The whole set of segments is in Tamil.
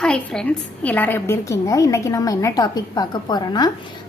ஹாய் ஃப்ரெண்ட்ஸ் எல்லோரும் எப்படி இருக்கீங்க? இன்னைக்கு நம்ம என்ன டாபிக் பார்க்க போகிறோன்னா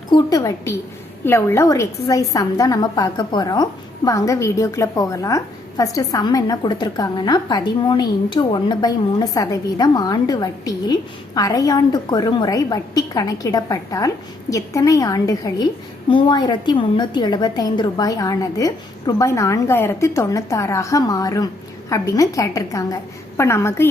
கூட்டு வட்டியில் உள்ள ஒரு எக்ஸசைஸ் சம் தான் நம்ம பார்க்க போகிறோம் வாங்க வீடியோக்குள்ளே போகலாம். ஃபஸ்ட்டு சம் என்ன கொடுத்துருக்காங்கன்னா பதிமூணு இன்ட்டு ஒன்று பை மூணு சதவீதம் ஆண்டு வட்டியில் அரையாண்டுக்கொரு முறை வட்டி கணக்கிடப்பட்டால் எத்தனை ஆண்டுகளில்? மூவாயிரத்தி முந்நூற்றி எழுபத்தைந்து ரூபாய் ஆனது ரூபாய் நான்காயிரத்தி தொண்ணூத்தாறாக மாறும். அப்படின்னு கேட்டிருக்காங்க. இப்போ நமக்கு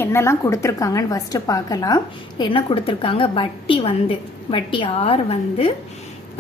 என்னெல்லாம் கொடுத்துருக்காங்கன்னு ஃபஸ்ட்டு பார்க்கலாம். என்ன கொடுத்துருக்காங்க? வட்டி வந்து வட்டி ஆர் வந்து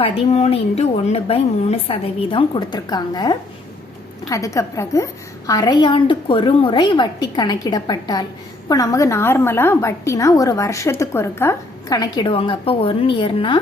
பதிமூணு இன்ட்டு ஒன்று பை மூணு சதவீதம் கொடுத்துருக்காங்க. அதுக்கு பிறகு அரையாண்டுக்கு ஒரு முறை வட்டி கணக்கிடப்பட்டால். இப்போ நமக்கு நார்மலாக வட்டினா ஒரு வருஷத்துக்கு ஒருக்கா கணக்கிடுவாங்க. அப்போ ஒன் இயர்னா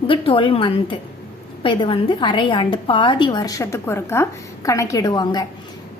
இங்கே டுவெல் மந்த்து இப்போ இது வந்து அரையாண்டு பாதி வருஷத்துக்கு ஒருக்கா கணக்கிடுவாங்க.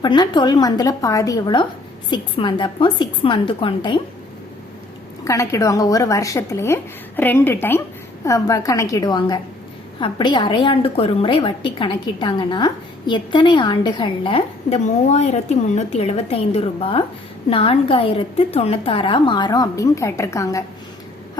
அப்படின்னா டுவெல் மந்தில் பாதி எவ்வளோ சிக்ஸ் மந்த். அப்போ சிக்ஸ் மந்த்துக்கு ஒன் டைம் கணக்கிடுவாங்க. ஒரு வருஷத்துலேயே ரெண்டு டைம் கணக்கிடுவாங்க. அப்படி அரையாண்டுக்கு ஒரு முறை வட்டி கணக்கிட்டாங்கன்னா எத்தனை ஆண்டுகளில் இந்த மூவாயிரத்தி முந்நூற்றி எழுபத்தைந்து ரூபாய் நான்காயிரத்து தொண்ணூத்தாறாக மாறும் அப்படின்னு கேட்டிருக்காங்க.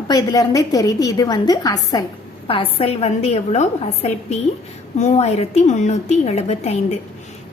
அப்போ இதுலேருந்தே தெரியுது இது வந்து அசல். இப்போ அசல் வந்து எவ்வளோ அசல் பி மூவாயிரத்தி முந்நூற்றி எழுபத்தைந்து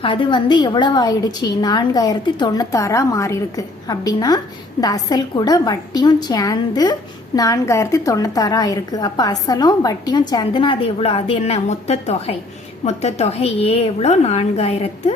அது வந்து எவ்வளவு ஆயிடுச்சு? நான்காயிரத்தி தொண்ணூத்தாறா மாறியிருக்கு. அப்படின்னா இந்த அசல் கூட வட்டியும் சேர்ந்து நான்காயிரத்தி தொண்ணூத்தாறா ஆயிருக்கு. அப்போ அசலும் வட்டியும் சேர்ந்துன்னா அது எவ்வளோ? அது என்ன? மொத்த தொகை. மொத்த தொகை ஏ எவ்வளோ? நான்காயிரத்து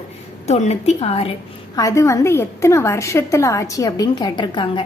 தொண்ணூத்தி ஆறு அது வந்து எத்தனை வருஷத்துல ஆச்சு அப்படின்னு கேட்டிருக்காங்க.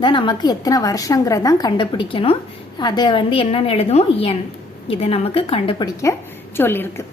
தான் நமக்கு எத்தனை வருஷங்கிறதான் கண்டுபிடிக்கணும். அதை வந்து என்னன்னு எழுதுவோம்? என். இதை நமக்கு கண்டுபிடிக்க சொல்லியிருக்கு.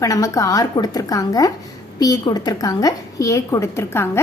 இப்போ நமக்கு ஆர் கொடுத்துருக்காங்க பி கொடுத்துருக்காங்க ஏ கொடுத்துருக்காங்க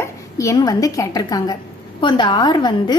என் வந்து கேட்டிருக்காங்க. இப்போ இந்த ஆர் வந்து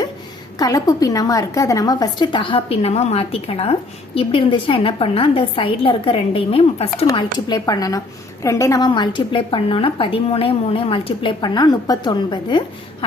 கலப்பு பின்னமாக இருக்குது அதை நம்ம ஃபஸ்ட்டு தகா பின்னமாக மாற்றிக்கலாம் இப்படி இருந்துச்சுன்னா என்ன பண்ணால் இந்த சைடில் இருக்க ரெண்டையுமே ஃபஸ்ட்டு மல்டிப்ளை பண்ணணும். ரெண்டையும் நம்ம மல்டிப்ளை பண்ணோன்னா பதிமூணே மூணே மல்டிப்ளை பண்ணால் முப்பத்தொன்பது.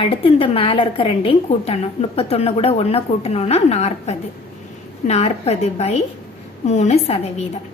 அடுத்து இந்த மேலே இருக்க ரெண்டையும் கூட்டணும். முப்பத்தொன்று கூட ஒன்றை கூட்டணும்னா நாற்பது. நாற்பது பை மூணு சதவீதம்.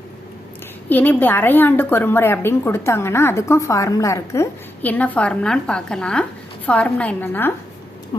ஏன்னா இப்படி அரையாண்டுக்கு ஒரு முறை அப்படின்னு கொடுத்தாங்கன்னா அதுக்கும் ஃபார்முலா இருக்கு. என்ன ஃபார்முலான்னு பார்க்கலாம். ஃபார்முலா என்னன்னா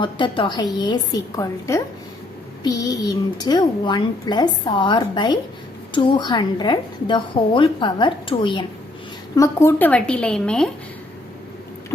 மொத்த தொகை A equal to B into one plus R by two hundred the whole power to n நம்ம கூட்டு வட்டிலையுமே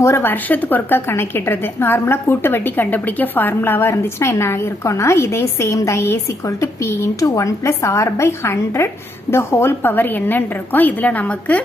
ஒரு வருஷத்துக்கு ஒருக்கா கணக்கிடுறது. நார்மலாக கூட்டு வட்டி கண்டுபிடிக்க ஃபார்முலாவாக இருந்துச்சுன்னா என்ன இருக்கும்னா இதே சேம் தான். A's equal to B into one plus R by hundred the whole power என்னன்னு இருக்கும். இதில் நமக்கு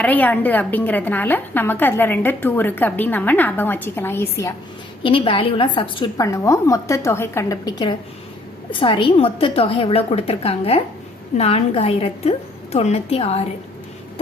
அரையாண்டு அப்படிங்கிறதுனால நமக்கு அதில் ரெண்டு டூ இருக்குது அப்படின்னு நம்ம ஞாபகம் வச்சுக்கலாம் ஈஸியாக இனி வேல்யூலாம் சப்ஸ்டியூட் பண்ணுவோம். மொத்த தொகை கண்டுபிடிக்கிற சாரி மொத்த தொகை எவ்வளோ கொடுத்துருக்காங்க? நான்காயிரத்து தொண்ணூற்றி ஆறு.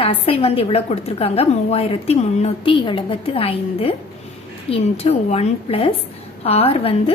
அசல் வந்து எவ்வளோ கொடுத்துருக்காங்க? மூவாயிரத்தி முந்நூற்றி எழுபத்து ஐந்து இன்ட்டு ஒன் ப்ளஸ் ஆர் வந்து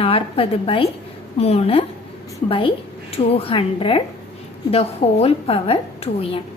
நாற்பது பை மூணு by two hundred the whole power to n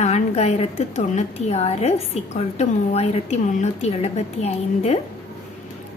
நான்காயிரத்து தொண்ணூற்றி ஆறு சிக்வல் டு மூவாயிரத்தி முந்நூற்றி எழுபத்தி ஐந்து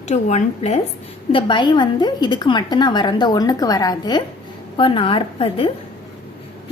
டு ஒன் ப்ளஸ் இந்த பை வந்து இதுக்கு மட்டும்தான் வரும் இந்த ஒன்றுக்கு வராது. இப்போ நாற்பது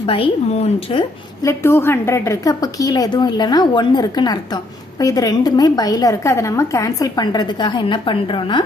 பை மூன்று இல்லை டூ ஹண்ட்ரட் இருக்குது அப்போ கீழே எதுவும் இல்லைன்னா ஒன்று இருக்குதுன்னு அர்த்தம். இப்போ இது ரெண்டுமே பையில் இருக்குது அதை நம்ம கேன்சல் பண்ணுறதுக்காக என்ன பண்ணுறோன்னா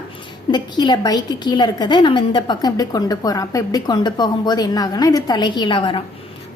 இந்த கீழே பைக்கு கீழே இருக்கிறத நம்ம இந்த பக்கம் இப்படி கொண்டு போகிறோம் அப்போ இப்படி கொண்டு போகும்போது என்ன ஆகும்னா இது தலைகீழாக வரும்.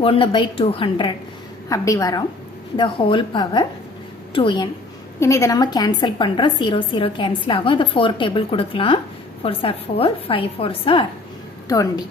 ஒன்று பை டூ ஹண்ட்ரட் அப்படி வரும். The whole power to n இனி இதை நம்ம கேன்சல் பண்ணுறோம் ஜீரோ ஜீரோ கேன்சல் ஆகும். இதை ஃபோர் டேபிள் கொடுக்கலாம். Four sir four five four sir twenty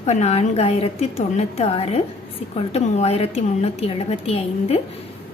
இப்போ நான்காயிரத்தி தொண்ணூற்றி ஆறு சிக்வல் டு மூவாயிரத்தி முந்நூற்றி எழுபத்தி ஐந்து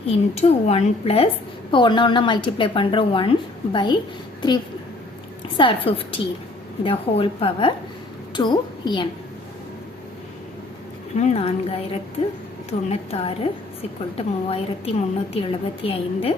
இன்ட்டு ஒன் ப்ளஸ் இப்போ ஒன்று ஒன்றா மல்டிப்ளை பண்ணுறோம் one by three sir fifty the whole power to n நான்காயிரத்து தொண்ணூத்தாறு சிக்வல் டு மூவாயிரத்தி முந்நூற்றி எழுபத்தி ஐந்து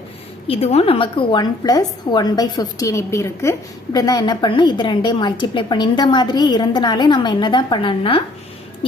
இதுவும் நமக்கு one plus one by fifteen இப்படி இருக்குது இப்படி தான் என்ன பண்ணணும்? இது ரெண்டையும் மல்டிப்ளை பண்ணி இந்த மாதிரியே இருந்தனாலே நம்ம என்ன தான் பண்ணணும்னா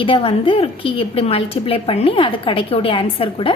இதை வந்து கீ இப்படி மல்டிப்ளை பண்ணி அது கிடைக்கக்கூடிய ஆன்சர் கூட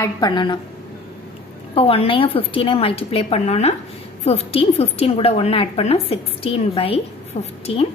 ஆட் பண்ணணும். இப்போ ஒன்னையும் ஃபிஃப்டீனையும் மல்டிப்ளை பண்ணோன்னா ஃபிஃப்டீன் ஃபிஃப்டீன் கூட ஒன்று ஆட் பண்ணால் sixteen by fifteen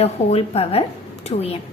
the whole power to n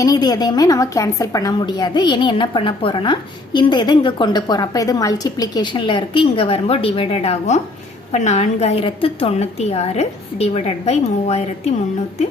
இனி இது எதையுமே நம்ம கேன்சல் பண்ண முடியாது. இனி என்ன பண்ண போகிறோன்னா இந்த இதை இங்கே கொண்டு போகிறோம் அப்போ இது மல்டிப்ளிகேஷனில் இருக்குது இங்கே வரும்போது டிவைடட் ஆகும். இப்போ நான்காயிரத்து தொண்ணூற்றி ஆறு டிவைடட் பை மூவாயிரத்தி முந்நூற்றி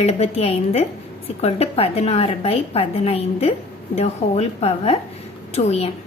எழுபத்தி ஐந்து சிக்வல் டு பதினாறு பை பதினைந்து the whole power to n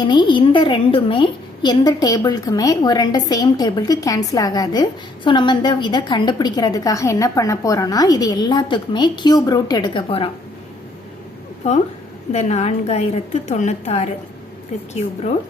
இனி இந்த ரெண்டுமே எந்த டேபிளுக்குமே ஒரு ரெண்டு சேம் டேபிளுக்கு கேன்சல் ஆகாது. ஸோ நம்ம இந்த இதை கண்டுபிடிக்கிறதுக்காக என்ன பண்ண போகிறோம்னா இது எல்லாத்துக்குமே கியூப் ரூட் எடுக்க போகிறோம் இப்போது இந்த நான்காயிரத்து தொண்ணூத்தாறு இது cube root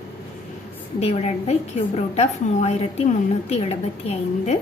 divided by cube root of மூவாயிரத்தி முந்நூற்றி எழுபத்தி ஐந்து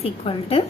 equal to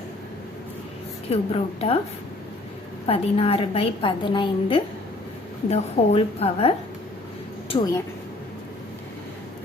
cube root of பதினாறு பை பதினைந்து the whole power to n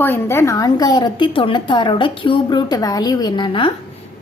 இப்போ இந்த நான்காயிரத்தி தொண்ணூத்தாறோட கியூப் ரூட் வேல்யூ என்னன்னா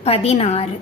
பதினாறு.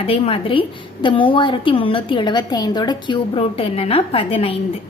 அதே மாதிரி இந்த மூவாயிரத்தி முந்நூற்றி எழுபத்தி ஐந்தோட கியூப் ரூட் என்னன்னா பதினைந்து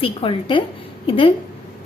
சீக்வல்ட்டு இது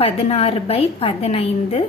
பதினாறு பை பதினைந்து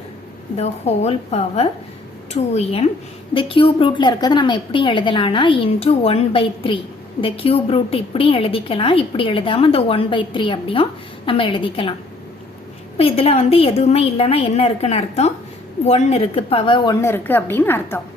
the whole power to n இந்த கியூப் ரூட்டில் இருக்கிறது நம்ம எப்படி எழுதலாம்னா இன்ட்டு ஒன் பை த்ரீ இந்த கியூப் ரூட் இப்படியும் எழுதிக்கலாம் இப்படி எழுதாமல் இந்த ஒன் பை த்ரீ அப்படியும் நம்ம எழுதிக்கலாம். இப்போ இதில் வந்து எதுவுமே இல்லைன்னா என்ன இருக்குன்னு அர்த்தம்? ஒன்று இருக்குது பவர் ஒன்று இருக்குது அப்படின்னு அர்த்தம்.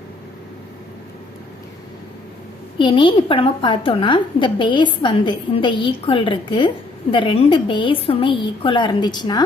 இனி இப்போ நம்ம பார்த்தோன்னா இந்த பேஸ் வந்து இந்த ஈக்குவல் இருக்குது இந்த ரெண்டு பேஸுமே ஈக்குவலாக இருந்துச்சுன்னா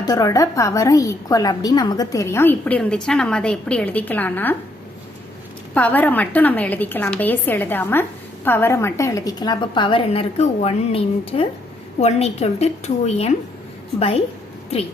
அதோட பவரும் ஈக்குவல் அப்படின்னு நமக்கு தெரியும். இப்படி இருந்துச்சுன்னா நம்ம அதை எப்படி எழுதிக்கலாம்னா பவரை மட்டும் நம்ம எழுதிக்கலாம். பேஸ் எழுதாமல் பவரை மட்டும் எழுதிக்கலாம். அப்போ பவர் என்ன இருக்குது one into one equal to two n by three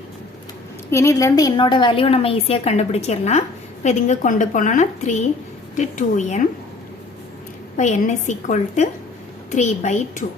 இனி இதுலேருந்து என்னோட வேல்யூ நம்ம ஈஸியாக கண்டுபிடிச்சிடலாம். இப்போ இது இங்கே கொண்டு போனோன்னா த்ரீ டு டூ என் இப்போ n is equal to three by two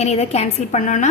இனி இதை கேன்சல் பண்ணோன்னா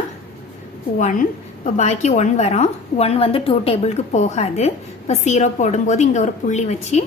ஒன் இப்போ பாக்கி ஒன் வரும். ஒன் வந்து டூ டேபிளுக்கு போகாது. இப்போ ஜீரோ போடும்போது இங்கே ஒரு புள்ளி வச்சு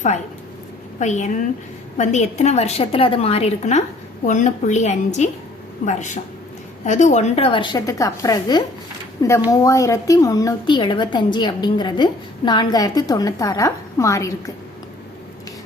ஃபைவ் இப்போ என் வந்து எத்தனை வருஷத்தில் அது மாறி இருக்குன்னா ஒன்று புள்ளி அஞ்சு வருஷம். அதாவது ஒன்றரை வருஷத்துக்கு அப்புறகு இந்த மூவாயிரத்தி முந்நூற்றி எழுபத்தஞ்சு அப்படிங்கிறது நான்காயிரத்தி தொண்ணூத்தாறாக மாறியிருக்கு.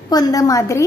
இப்போ இந்த மாதிரி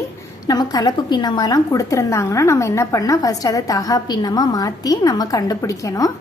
நம்ம கலப்பு பின்னமாலாம் கொடுத்துருந்தாங்கன்னா நம்ம என்ன பண்ணால் ஃபர்ஸ்ட் அதை தகா பின்னமாக மாற்றி நம்ம கண்டுபிடிக்கணும்.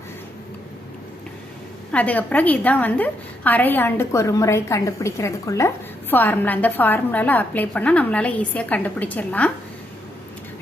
அதுக்கப்புறம் இதுதான் வந்து அரை ஆண்டுக்கு ஒரு முறை கண்டுபிடிக்கிறதுக்குள்ள ஃபார்முலா அந்த ஃபார்முலாவில் அப்ளை பண்ணால் நம்மளால் ஈஸியாக கண்டுபிடிச்சிடலாம்.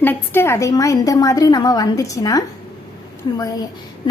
நெக்ஸ்ட்டு அதிகமாக இந்த மாதிரி நம்ம வந்துச்சுன்னா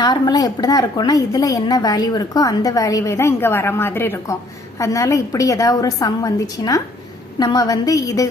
நார்மலாக எப்படி தான் இருக்கும்னா இதில் என்ன வேல்யூ இருக்கோ அந்த வேல்யூவே தான் இங்கே வர மாதிரி இருக்கும். அதனால இப்படி ஏதாவது ஒரு சம் வந்துச்சுன்னா நம்ம வந்து இது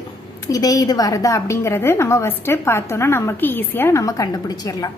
இதே இது வருதா அப்படிங்கிறது நம்ம ஃபஸ்ட்டு பார்த்தோன்னா நமக்கு ஈஸியாக நம்ம கண்டுபிடிச்சிடலாம்.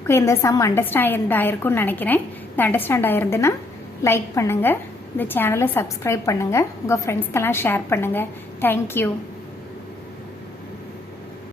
ஓகே இந்த சம் அண்டர்ஸ்டாண்ட் ஆயிருக்கும்னு நினைக்கிறேன். இந்த அண்டர்ஸ்டாண்ட் ஆயிருந்துன்னா லைக் பண்ணுங்கள் இந்த சேனலை சப்ஸ்கிரைப் பண்ணுங்கள் உங்கள் ஃப்ரெண்ட்ஸ்க்கெல்லாம் ஷேர் பண்ணுங்கள் தேங்க்யூ